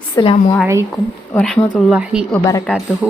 அஸ்ஸலாமு அலைக்கும் வரஹமத்துல்லாஹி வபரகாத்துஹு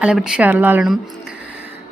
அளவற்ற அருளாளனும்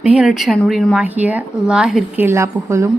நிகரற்ற ஆகிய அல்லாஹிற்கு எல்லா புகழும்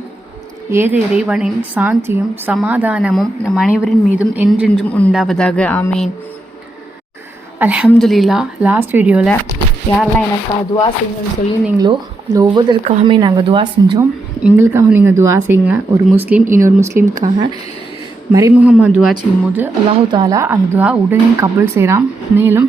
ஏக இறைவனின் சாந்தியும் சமாதானமும் நம் அனைவரின் மீதும் என்றென்றும் உண்டாவதாக ஆமீன் அல்ஹம்துலில்லா லாஸ்ட் வீடியோவில் யாரெல்லாம் எனக்கு துவா செய்யுங்கன்னு சொல்லியிருந்தீங்களோ இல்லை ஒவ்வொருத்தருக்காகவே நாங்கள் துவா செஞ்சோம் எங்களுக்காக நீங்கள் துவா செய்யுங்க ஒரு முஸ்லீம் இன்னொரு முஸ்லீமுக்காக மறைமுகமாக துவா செய்யும்போது அல்லாஹு தாலா அந்த துவா உடனே கபல் செய்கிறான். மேலும்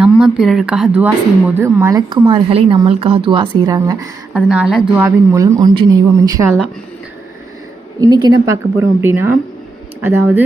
நம்ம பிறருக்காக துவா செய்யும்போது மலக்குமார்களை நம்மளுக்காக துவா செய்கிறாங்க. அதனால் துவாவின் மூலம் ஒன்றிணைவோம் இன்ஷா அல்லாஹ் இன்றைக்கி என்ன பார்க்க போகிறோம் அப்படின்னா அதாவது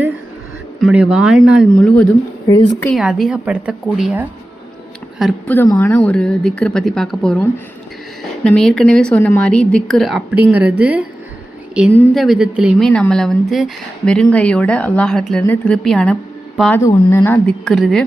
நம்முடைய வாழ்நாள் முழுவதும் ரிஸ்கை அதிகப்படுத்தக்கூடிய அற்புதமான ஒரு திக்கரை பற்றி பார்க்க போகிறோம் நம்ம ஏற்கனவே சொன்ன மாதிரி திக்கர் அப்படிங்கிறது எந்த விதத்துலேயுமே நம்மளை வந்து வெறுங்கையோட அல்லாஹத்துலேருந்து திருப்பி அனுப்பாது ஒன்றுனா திக்ருது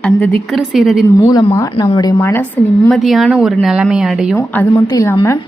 அந்த திக்ரு செய்கிறதின் மூலமாக நம்மளுடைய மனசு நிம்மதியான ஒரு நிலைமை அடையும். அது மட்டும் இல்லாமல்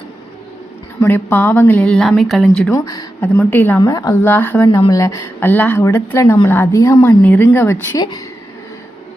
நம்முடைய பாவங்கள் எல்லாமே கழிஞ்சிடும். அது மட்டும் இல்லாமல் அல்லாஹவை நம்மளை அல்லாஹ் இடத்துல நம்மளை அதிகமாக நெருங்க வச்சு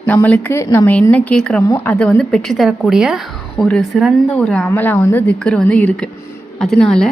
நம்மளுக்கு நம்ம என்ன கேட்குறோமோ அதை வந்து பெற்றுத்தரக்கூடிய ஒரு சிறந்த ஒரு அமலாக வந்து திக்ரு வந்து இருக்குது அதனால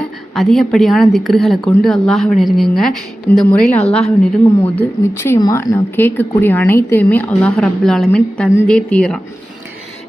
அதிகப்படியான திக்ருகளை கொண்டு அல்லாஹவை நெருங்குங்க. இந்த முறையில் அல்லாஹவை நெருங்கும் போது நிச்சயமாக நான் கேட்கக்கூடிய அனைத்தையுமே அல்லாஹ் ரபுல் தந்தே தீரான்.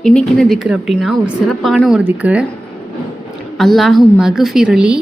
இன்றைக்கி என்ன திக்ரு அப்படின்னா ஒரு சிறப்பான ஒரு திக்ரு. அல்லாஹு மகுஃபிரலி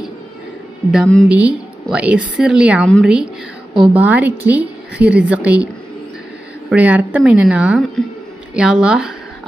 தம்பி வயசிர்லி அம்ரி ஓ பாரிக்லி ஃபிரிசகை உடைய அர்த்தம் என்னென்னா யாழ்லா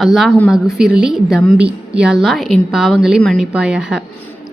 அல்லாஹு மகுஃபிர்லி தம்பி. யாழ்லா என் பாவங்களை மன்னிப்பாயாக.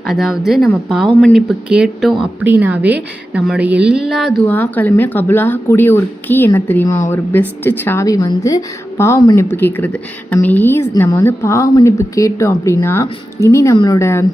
அதாவது நம்ம பாவ மன்னிப்பு கேட்டோம் அப்படின்னாவே நம்மளோட எல்லா துவாக்களுமே கபுலாகக்கூடிய ஒரு கீ என்ன தெரியுமா? ஒரு பெஸ்ட்டு சாவி வந்து பாவ மன்னிப்பு கேட்குறது. நம்ம ஈஸ் நம்ம வந்து பாவ மன்னிப்பு கேட்டோம் அப்படின்னா இனி நம்மளோட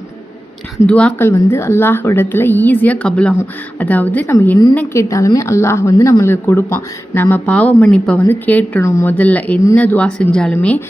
துவாக்கள் வந்து அல்லாஹ் இடத்துல ஈஸியாக கபுலாகும். அதாவது நம்ம என்ன கேட்டாலுமே அல்லாஹ் வந்து நம்மளுக்கு கொடுப்பான். நம்ம பாவ மன்னிப்பை வந்து கேட்டணும் முதல்ல. என்ன துவா செஞ்சாலுமே.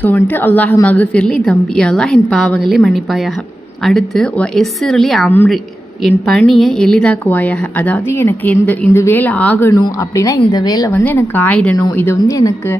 ஸோ வந்துட்டு அல்லாஹ் மகஃபிர்லி தம்பி. அல்லாஹ் என் பாவங்களே மன்னிப்பாயாக. அடுத்து ஒ எஸ்ஸிரலி அம்ரி என் பணியை எளிதாக்குவாயாக. அதாவது எனக்கு இந்த இந்த வேலை ஆகணும் அப்படின்னா இந்த வேலை வந்து எனக்கு ஆயிடணும். இது வந்து எனக்கு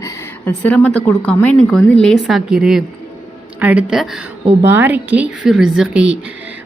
சிரமத்தை கொடுக்காம எனக்கு வந்து லேசாக்கிரு. அடுத்து ஒபாரிக்லி ஃபிரிசகி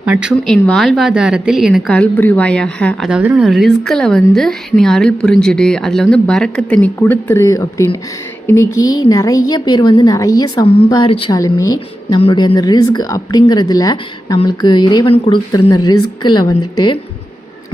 மற்றும் என் வாழ்வாதாரத்தில் எனக்கு அருள் புரிவாயாக. அதாவது நான் ரிஸ்கில் வந்து நீ அருள் புரிஞ்சிடு. அதில் வந்து பறக்கத்தை நீ கொடுத்துரு அப்படின்னு. இன்றைக்கி நிறைய பேர் வந்து நிறைய சம்பாரித்தாலுமே நம்மளுடைய அந்த ரிஸ்க் அப்படிங்கிறதுல நம்மளுக்கு இறைவன் கொடுத்துருந்த ரிஸ்கில் வந்துட்டு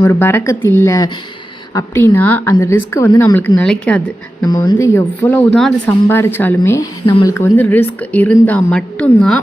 ஒரு பறக்கத்து இல்லை அப்படின்னா அந்த ரிஸ்க்கு வந்து நம்மளுக்கு நிலைக்காது. நம்ம வந்து எவ்வளவு தான் அது சம்பாரித்தாலுமே நம்மளுக்கு வந்து ரிஸ்க் இருந்தால் மட்டும்தான்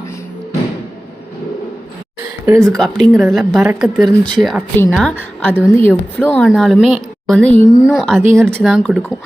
ரிஸ்க் அப்படிங்கிறதுல பறக்க தெரிஞ்சு அப்படின்னா அது வந்து எவ்வளோ ஆனாலுமே வந்து இன்னும் அதிகரித்து தான் கொடுக்கும்.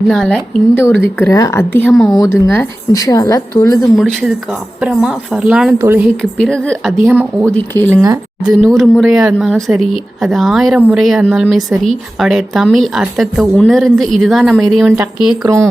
அதனால் இந்த ஒரு திக்கரை அதிகமாக ஓதுங்க. இன்ஷால்லா தொழுது முடிச்சதுக்கு அப்புறமா ஃபர்லான தொழுகைக்கு பிறகு அதிகமாக ஓதி கேளுங்க. அது நூறு முறையாக இருந்தாலும் சரி அது ஆயிரம் முறையாக இருந்தாலுமே சரி அவருடைய தமிழ் அர்த்தத்தை உணர்ந்து இதுதான் நம்ம இறைவன்கிட்ட கேட்குறோம்.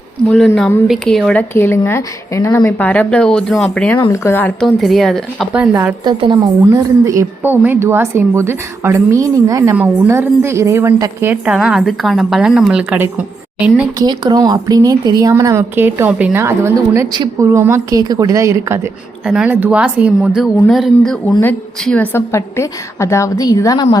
முழு நம்பிக்கையோடு கேளுங்க. ஏன்னா நம்ம இப்போ அரபில் ஓதுறோம் அப்படின்னா நம்மளுக்கு அது அர்த்தம் தெரியாது. அப்போ அந்த அர்த்தத்தை நம்ம உணர்ந்து எப்போவுமே துவா செய்யும்போது அதோட மீனிங்கை நம்ம உணர்ந்து இறைவன்கிட்ட கேட்டால் தான் அதுக்கான பலன் நம்மளுக்கு கிடைக்கும். என்ன கேட்குறோம் அப்படின்னே தெரியாமல் நம்ம கேட்டோம் அப்படின்னா அது வந்து உணர்ச்சி பூர்வமாக கேட்கக்கூடியதாக இருக்காது. அதனால் துவா செய்யும் போது உணர்ந்து உணர்ச்சி வசப்பட்டு அதாவது இதுதான் நம்ம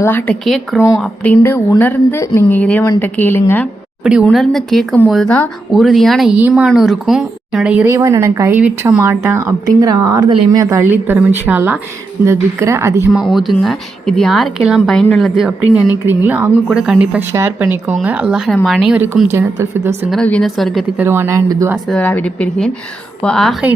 அல்லாஹ்ட்ட கேட்குறோம் அப்படின்ட்டு உணர்ந்து நீங்கள் இறைவன்கிட்ட கேளுங்கள் இப்படி உணர்ந்து கேட்கும் போது தான் உறுதியான ஈமானும் இருக்கும். என்னோட இறைவன் எனக்கு கைவிற்ற மாட்டேன் அப்படிங்கிற ஆறுதலையுமே அதை அள்ளித்தரும் இன்ஷால்லா இந்த திக்கரை அதிகமாக ஓதுங்க. இது யாருக்கெல்லாம் பயனுள்ளது அப்படின்னு நினைக்கிறீங்களோ அவங்க கூட கண்டிப்பாக ஷேர் பண்ணிக்கோங்க. அல்லாஹ் நம்ம அனைவருக்கும் ஜனத்தில் ஃபிதோஸுங்கிற உயர்ந்த சொர்க்கத்தை தருவானா என்று துவாசதராக விடைபெறுகிறேன் இப்போ ஆஹை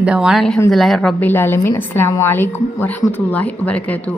தவான் அலமதுல்லாய் ரபில் அலமின் அஸ்லாம் வலைக்கம் வரமத்துல்லாஹி வரகத்து